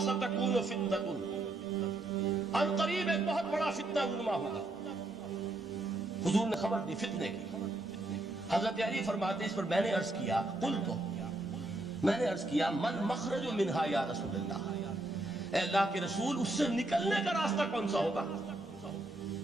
सतकून फितनतुन अन करीब एक बहुत बड़ा फितना रुनमा होगा हुजूर ने खबर दी फितने की हजरत अली फरमाते इस पर मैंने अर्ज किया कुल तो मैंने अर्ज किया मन मखरज मिनहा या रसूलुल्लाह अल्लाह के रसूल उससे निकलने का रास्ता कौन सा होगा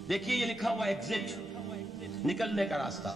देखिए ये लिखा हुआ एग्जिट निकलने का रास्ता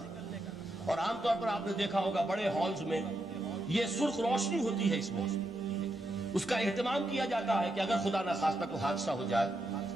और आमतौर पर आपने देखा होगा बड़े हॉल्स में ये सुर्ख रोशनी होती है इसमें। उसका एहतमाम किया जाता है कि अगर खुदा ना खास्ता को हादसा हो जाए,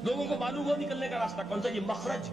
लोगों को मालूम हो निकलने का रास्ता कौन सा, ये मखरज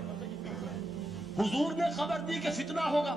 हुजूर ने खबर दी कि फितना होगा।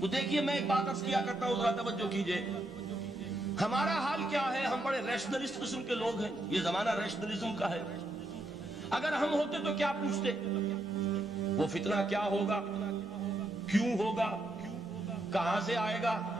तो देखिए, मैं एक बात अर्ज़ किया करता हूँ तवज्जो कीजिए। हमारा हाल क्या है? हम बड़े रैशनलिस्ट किस्म के लोग हैं। ये जमाना रैशनलिज्म का है। अगर हम होते तो क्या पूछते? वो फितना क्या होगा? क्यों होगा? कहाँ से आएगा?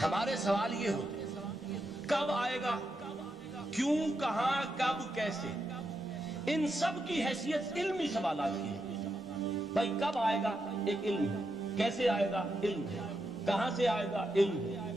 हमारे सवाल ये होते हैं, कब आएगा, क्यों, कहा, कब, कैसे? इन सब की हैसियत इल्मी सवाल की है भाई, कब आएगा? एक इल्म है। कैसे आएगा? इल्म है। कहाँ से आएगा? इल्म है।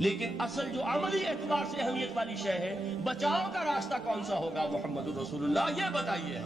लेकिन असल जो अमली एतबार से अहमियत वाली शय है, बचाव का रास्ता कौन सा होगा मोहम्मद रसूलुल्लाह? ये बताइए।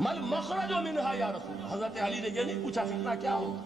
मल मखरज मिनहा, या रसूल हज़रत अली ने ये नहीं पूछा, फितना क्या होगा?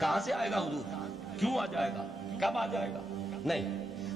कहाँ से आएगा हजूर? क्यों आ जाएगा? कब आ जाएगा? नहीं।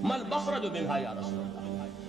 मल मखरज मिनहा या रसूल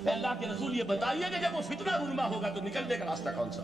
अल्लाह के रसूल ये बताइए कि जब वो फितना रुनमा होगा तो निकलने का रास्ता कौन सा?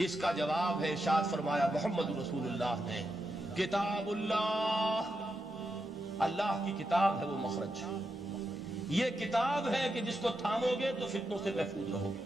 इसका जवाब है शाद फरमाया मोहम्मद रसूलुल्लाह ने, किताबुल्लाह। अल्लाह की किताब है वो मखरज। ये किताब है कि जिसको थामोगे तो फितनों से महफूज रहोगे।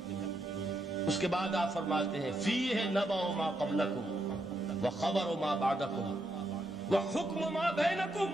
उसके बाद आप फरमाते हैं फ़ी है नबा मा कबलकुम व खबर मा बादकुम। हुक्म मा बैनकुम।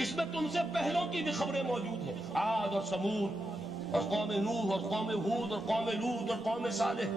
इसमें तुमसे पहलों की भी खबरें मौजूद हैं। आद और समूद, और कौम नूह, और कौम हूद, और कौम लूद और कौम सालेह,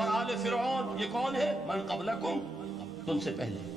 और आले फिरौन, ये कौन है? मन कबलकुम। तुमसे पहले।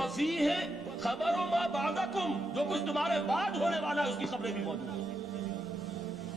वफी है खबर बादाकुम, जो कुछ तुम्हारे बाद होने वाला है, उसकी खबरें भी मौजूद हैं।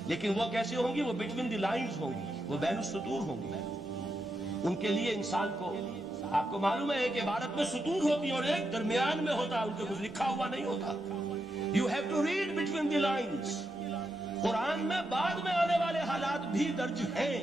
लेकिन वो कैसे होंगी? वो बिटवीन द लाइंस होंगी, वो बैन सतूर होंगी। उनके लिए इंसान को आपको मालूम है कि भारत में सतूर होती है और एक दरमियान में होता है, उनके कुछ लिखा हुआ नहीं होता। You have to read between the lines Quran में बाद में आने वाले हालात भी दर्ज हैं।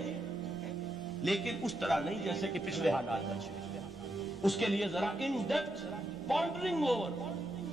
लेकिन उस तरह नहीं जैसे कि पिछले हालात दर्ज हैं। उसके लिए जरा इन डेप्थ पॉन्डरिंग ओवर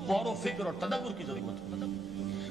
गौर फ़िक्र और तदब्बर की ज़रूरत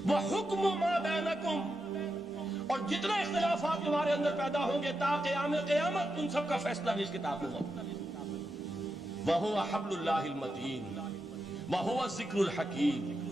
वह हुक्म बैनकुम, और जितने इख्तलाफात तुम्हारे अंदर पैदा होंगे ताकयाम कयामत उन सबका फैसला भी इस किताब में होगा। वह वह हकीम।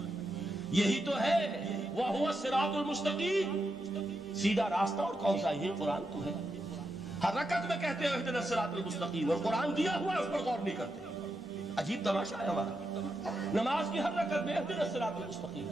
यही तो है वह हुआ सिरातुल मुस्तकीम। सीधा रास्ता और कौन सा? ये कुरान तो है। हर रकत में कहते हैं सिरातुल मुस्तकीम, और कुरान दिया हुआ है, उस पर गौर नहीं करते। अजीब तमाशा है हमारा। नमाज़ की हर रकत में सिरातुल मुस्तकीम।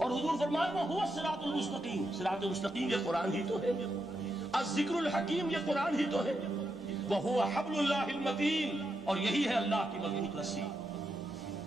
और हुजूर फरमाए वो हुआ सिरातुल मुस्तकीम। मुस्तकीम, ये कुरान ही तो है। जिक्रुल हकीम, ये कुरान ही तो है। वह हुआ हबलुल्लाहिल मतीन। और यही है अल्लाह की मज़बूत रस्सी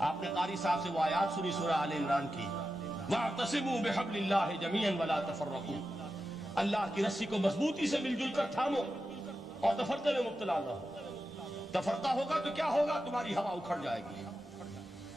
आपने कारी साहब से वो आयात सुनी सूरह आल इमरान की। अल्लाह की रस्सी को मजबूती से मिलजुल कर थामो और तफरके में मुब्तला ना हो। तफरका होगा तो क्या होगा? तुम्हारी हवा उखड़ जाएगी।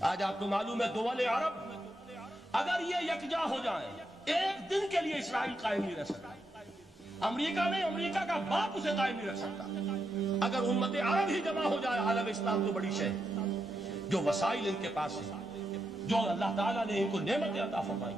आज आपको मालूम है, दो वाले अरब, अगर ये यकजा हो जाए, एक दिन के लिए इसराइल कायम नहीं रह सकता। अमेरिका में अमेरिका का बाप उसे कायम नहीं रख सकता। अगर उम्मत अरब ही जमा हो जाए, आलम इस्लाम तो बड़ी शय जो वसाइल इनके पास है, जो अल्लाह ताला ने इनको नेमत अता फरमाई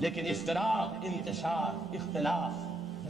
लेकिन इफ्तराक, इंतशार, इख्तलाफ,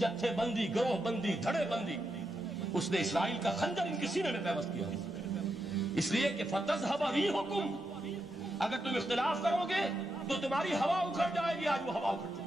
जत्थेबंदी धड़े बंदी उसने इसराइल का खंजर इनके सीने में पैवस्त किया इसलिए कि फतज हवा ही हुकुम। अगर तुम इख्तलाफ करोगे तो तुम्हारी हवा उखड़ जाएगी, आज वो हवा उखड़ है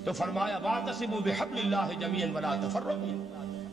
तो फरमाया, वातसिमु बिहब्लिल्लाह जमीअन वला तफर्रकू।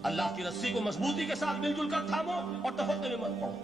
अल्लाह की रस्सी को मजबूती के साथ मिलजुल कर थामो और तफक्कुर में मत पड़ो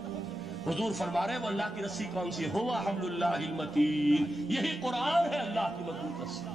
हुजूर फरमा रहे वो अल्लाह की रस्सी कौन सी हुआ हब्लुल्लाहिल मतीन। यही कुरान है अल्लाह की मज़बूत रस्सी।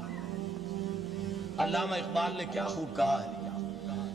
अल्लामा इकबाल ने क्या खूब कहा है?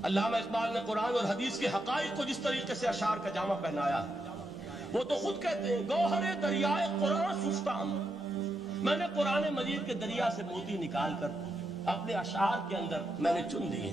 अल्लामा इकबाल ने कुरान और हदीस के हकाइक को जिस तरीके से अशार का जामा पहनाया, वो तो खुद कहते हैं, गौहरे दरियाए कुरान सुस्तान। मैंने कुरान मजीद के दरिया से मोती निकाल कर अपने अशार के अंदर मैंने चुन दिए।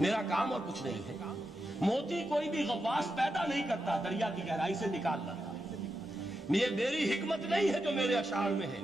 मेरा काम और कुछ नहीं है। मोती कोई भी गवास पैदा नहीं करता, दरिया की गहराई से निकालना ये मेरी हिकमत नहीं है जो मेरे अशार में है।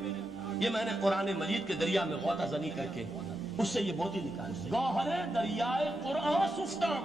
ये मैंने कुरान मजीद के दरिया में गौता जनी करके उससे ये मोती निकाली। गौहरे दरियाए कुरान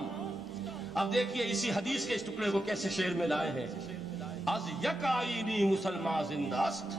अब देखिए इसी हदीस के इस टुकड़े को कैसे शेर में लाए हैं। अज यकाईनी मुसलमान जिंदास्त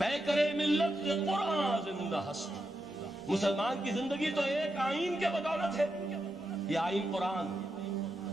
पै करे मिल्लत कुरान ज़िंदा हस्त। मुसलमान की ज़िंदगी तो एक आइन के बदौलत है। ये आइन कुरान,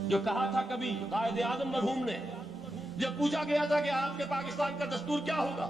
जो कहा था कभी, कायद आज़म मरहूम ने, जब पूछा गया था कि आपके पाकिस्तान का दस्तूर क्या होगा?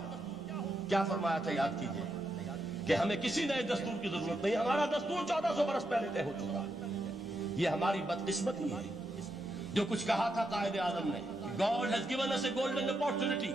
क्या फरमाया था, याद कीजिए, कि हमें किसी नए दस्तूर की ज़रूरत नहीं, हमारा दस्तूर चौदह सौ बरस पहले तय हो चुका ये हमारी बदकिस्मती है। जो कुछ कहा था कायद आज़म ने God has given us a golden opportunity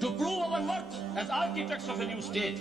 to prove our worth as architects of a new state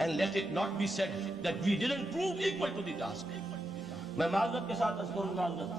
and let it not be said that we didn't prove equal to the task मैं माजरत के साथ माजरत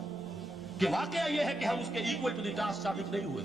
कि वाकया यह है कि हम उसके इक्वल टू द टास्क साबित नहीं हुए।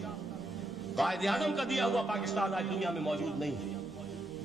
कायद आज़म का दिया हुआ पाकिस्तान आज दुनिया में मौजूद नहीं है।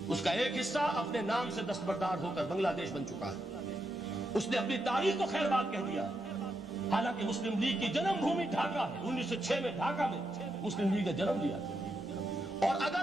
उसका एक हिस्सा अपने नाम से दस्तबरदार होकर बांग्लादेश बन चुका है। उसने अपनी तारीख को खैरबाद कह दिया। हालाँकि मुस्लिम लीग की जन्मभूमि ढाका है। उन्नीस सौ छह में ढाका में मुस्लिम लीग ने जन्म लिया और अगर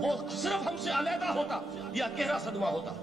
वो सिर्फ़ हमसे अलहदा होता या गहरा सदमा होता।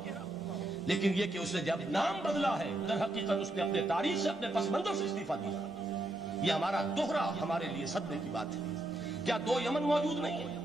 लेकिन ये कि उसने जब नाम बदला है, दर हकीकत उसने अपने तारीख से, अपने पसमंदों से इस्तीफा दिया। ये हमारा दोहरा, हमारे लिए सदमे की बात है। क्या दो यमन मौजूद नहीं है?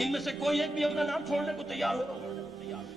इनमें से कोई एक भी अपना नाम छोड़ने को तैयार होगा?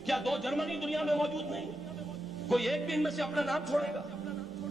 क्या दो जर्मनी दुनिया में मौजूद नहीं कोई एक भी इनमें से अपना नाम छोड़ेगा?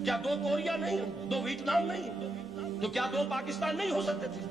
क्या दो कोरिया नहीं दो वियतनाम नहीं तो क्या दो पाकिस्तान नहीं हो सकते थे?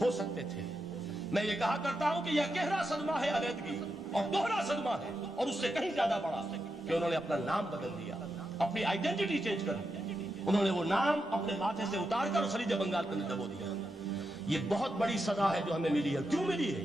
हो सकते थे। मैं ये कहा करता हूँ कि यह गहरा सदमा है अलीदगी और दोहरा सदमा है और उससे कहीं ज़्यादा बड़ा कि उन्होंने अपना नाम बदल दिया, अपनी आइडेंटिटी चेंज कर उन्होंने वो नाम अपने माथे से उतार कर खरीद बंगाल अंदर दबो दिया। ये बहुत बड़ी सजा है जो हमें मिली है। क्यों मिली है?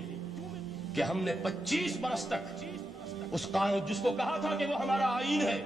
कि हमने 25 बरस तक उस कानून जिसको कहा था कि वो हमारा आइन है,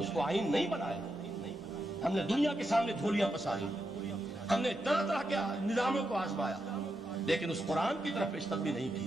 उसको आइन नहीं बनाया। हमने दुनिया के सामने धोलियाँ पसारी। हमने तरह तरह के निजामों को आजमाया। लेकिन उस कुरान की तरफ़ पेशकदमी नहीं की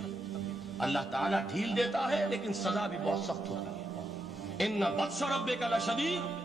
अल्लाह ताला ढील देता है, लेकिन सजा भी बहुत सख्त होती है। इन बदशरबे का लशदीद।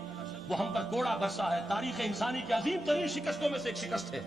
वो हम पर कोड़ा बरसा है। तारीख इंसानी की अजीम तरीन शिकस्तों में से एक शिकस्त है,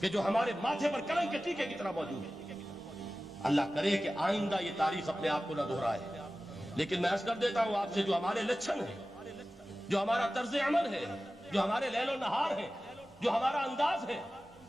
कि जो हमारे माथे पर कलंक के टीके की तरह मौजूद है। अल्लाह करे कि आइंदा ये तारीख अपने आप को न दोहराए। लेकिन मैं कर देता हूँ, आपसे जो हमारे लक्षण है, जो हमारा तर्ज अमल है, जो हमारे लैलो नहार है, जो हमारा अंदाज है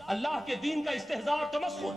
अल्लाह के दीन का इस्तेजार तमस्कुर।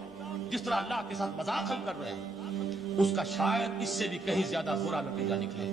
जिस तरह अल्लाह के साथ मज़ाक हम कर रहे हैं, उसका शायद इससे भी कहीं ज़्यादा बुरा नतीजा निकले।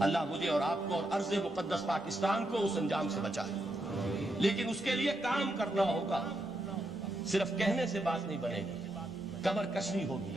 अल्लाह मुझे और आपको और अर्ज़ मुकदस पाकिस्तान को उस अंजाम से बचाए। लेकिन उसके लिए काम करना होगा। सिर्फ़ कहने से बात नहीं बनेगी। कमर कसनी होगी।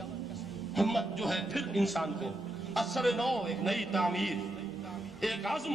हिम्मत जो है फिर इंसान को। असर नौ, एक नई तामीर। एक आज़म,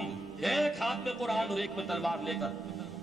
एक हाथ में कुरान और एक में तलवार लेकर।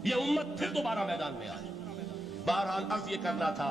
यह उम्मत फिर दोबारा मैदान में आए। बहरहाल अर्ज़ ये करना था।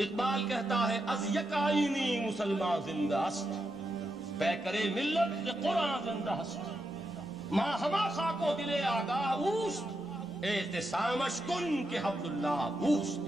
इकबाल कहता है, अज यकाइनी मुसलमान ज़िंदा हस्त। पै करे मिल्लत कुरान ज़िंदा हस्त। माँ हमा खाको दिले आगाह ऊस्त। एहतसामश कुन के हब्दुल्लाह ऊस्त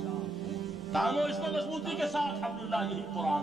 तानो इसको मजबूती के साथ हब्दुल्ला यही कुरान।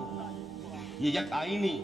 ये यकाइनी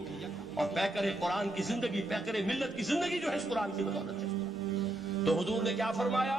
और पैकर कुरान की ज़िंदगी पैकर मिल्लत की ज़िंदगी जो है इस कुरान की बदौलत है। तो हुजूर ने क्या फरमाया?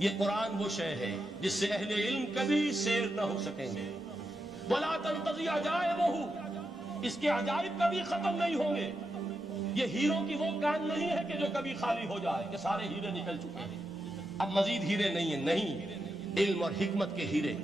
ये कुरान वो शय है जिससे अहले इल्म कभी शेर न हो सकेंगे। वला तनकजी अजाए वो इसके अजायब कभी खत्म नहीं होंगे। ये हीरो की वो कान नहीं है कि जो कभी खाली हो जाए, कि सारे हीरे निकल चुके हैं। अब मजीद हीरे नहीं है, नहीं। इल्म और हिकमत के हीरे।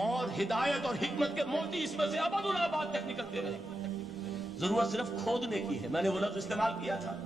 और हिदायत और हिकमत के मोती इसमें से अबदुल्लाबाद तक निकलते रहे। ज़रूरत सिर्फ़ खोदने की है। मैंने वो लफ्ज इस्तेमाल किया था।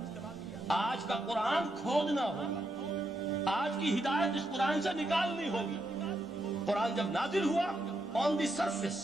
आज का कुरान खोदना होगा। आज की हिदायत इस कुरान से निकालनी होगी। कुरान जब नाजिल हुआ ऑन दी सरफेस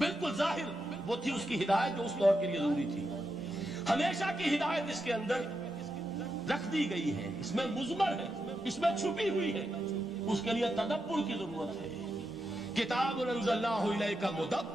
बिल्कुल ज़ाहिर, वो थी उसकी हिदायत जो उस दौर के लिए ज़रूरी थी। हमेशा की हिदायत इसके अंदर रख दी गई है। इसमें मुजमर है, इसमें छुपी हुई है। उसके लिए तदब्बुर की ज़रूरत है। किताब का मुदब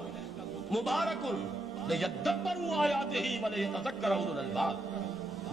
मुबारक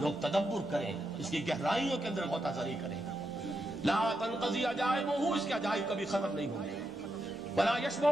लोग तदब्बुर करें, इसकी गहराइयों के अंदर गौताजरी करें। ला तनकजी इसके अजायब कभी खत्म नहीं होंगे। बला यशमा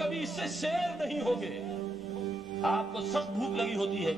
कभी इससे शेर नहीं होंगे। आपको सख्त भूख लगी होती है।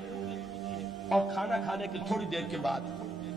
और खाना खाने की थोड़ी देर के बाद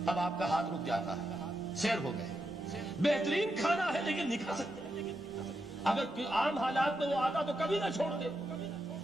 अब आपका हाथ रुक जाता है। शेर हो गए। बेहतरीन खाना है, लेकिन नहीं खा सकते। अगर आम हालात में वो आता तो कभी ना छोड़ते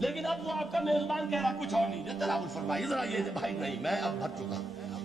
लेकिन अब वो आपका मेजबान कह रहा कुछ और नहीं। जरा फरमाइए जरा ये भाई नहीं, मैं अब भर चुका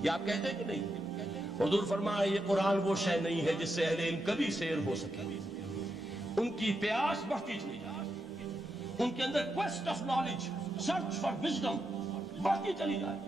ये आप कहते हैं कि नहीं? हजूर फरमाए, ये कुरान वो शय नहीं है जिससे अहले कभी शेर हो सके। उनकी प्यास बढ़ती चली जाए उनके अंदर quest of knowledge search for wisdom बढ़ती चली जाए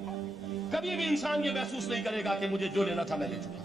कभी भी इंसान ये महसूस नहीं करेगा कि मुझे जो लेना था मैं ले चुका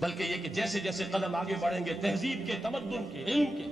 बल्कि ये कि जैसे जैसे कदम आगे बढ़ेंगे, तहजीब के, तमद्दुन के, इल्म के,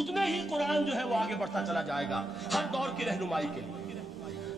उतने ही कुरान जो है वो आगे बढ़ता चला जाएगा, हर दौर की रहनुमाई के लिए।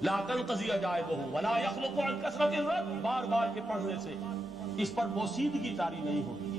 लातन कजिया जाए वो वला कसरत बार बार के पढ़ने से। इस पर बोसीदगी तारी नहीं होगी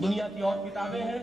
दुनिया की और किताबें हैं,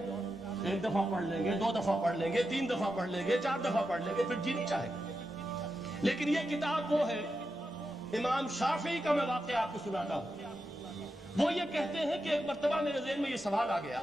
एक दफ़ा पढ़ लेंगे, दो दफ़ा पढ़ लेंगे, तीन दफ़ा पढ़ लेंगे, चार दफ़ा पढ़ लेंगे, फिर जी नहीं चाहेंगे। लेकिन ये किताब वो है, इमाम शाफी का मैं वाक्य आपको सुनाता हूँ। वो ये कहते हैं कि एक मरतबा मेरे जेन में ये सवाल आ गया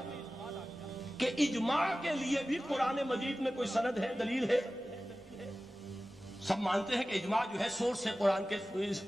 कि इजमा के लिए भी कुरान मजीद में कोई सनद है, दलील है? सब मानते हैं कि इजमा जो है, सोर्स है कुरान के,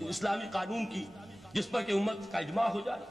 इस्लामी कानून की। जिस पर कि उम्मत का इजमा हो जाए।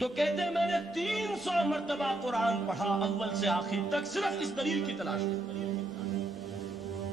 तो कहते मैंने 300 मरतबा कुरान पढ़ा, अव्वल से आखिर तक, सिर्फ़ इस दलील की तलाश में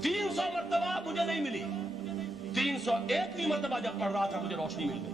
300 मरतबा मुझे नहीं मिली। 301वीं मरतबा जब पढ़ रहा था, मुझे रोशनी मिल गई।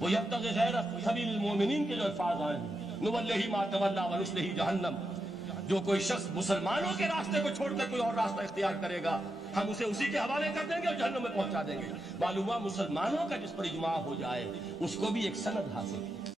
वो जब तक गैर मोमिन के जो अल्फाज आए नुवल्लही मातवल्ला वनुस्लही जहन्नम। जो कोई शख्स मुसलमानों के रास्ते को छोड़कर कोई और रास्ता इख्तियार करेगा हम उसे उसी के हवाले कर देंगे और जहन्नम में पहुँचा देंगे। मालूम मुसलमानों का जिस पर इजमा हो जाए, उसको भी एक सनद हासिल।